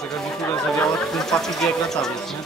Taka wikula zawiała, ten paczek jak na latawiec, nie?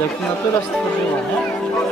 Jak natura stworzyła, nie?